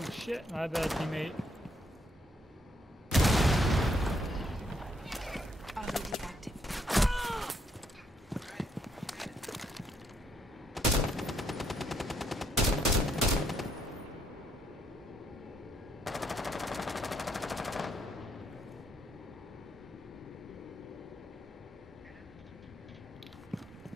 Oh, shit, my bad, teammate.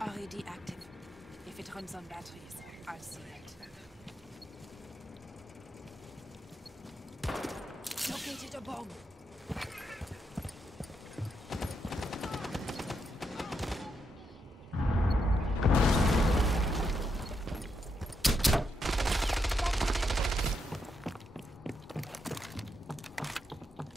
RED active. If it runs on batteries, I'll see it. Located a bomb.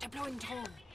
Deploying drone.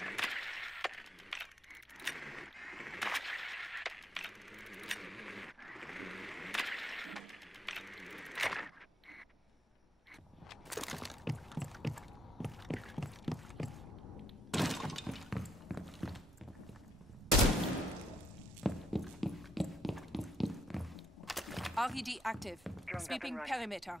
RED active. Drone's up Sweeping perimeter.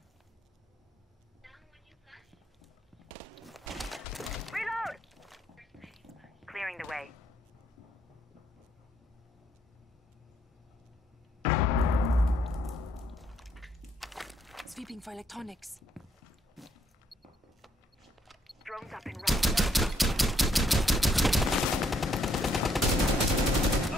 Reload! Clearing the way. Sweeping for electronics. Drone's up and running.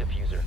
Diffuser.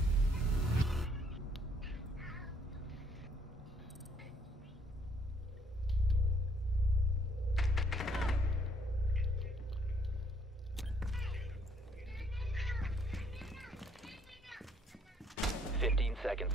Fifteen seconds.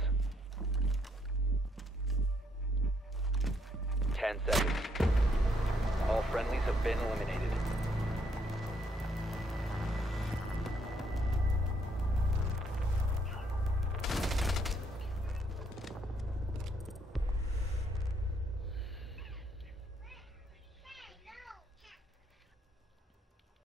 Ten seconds. All friendlies have been eliminated.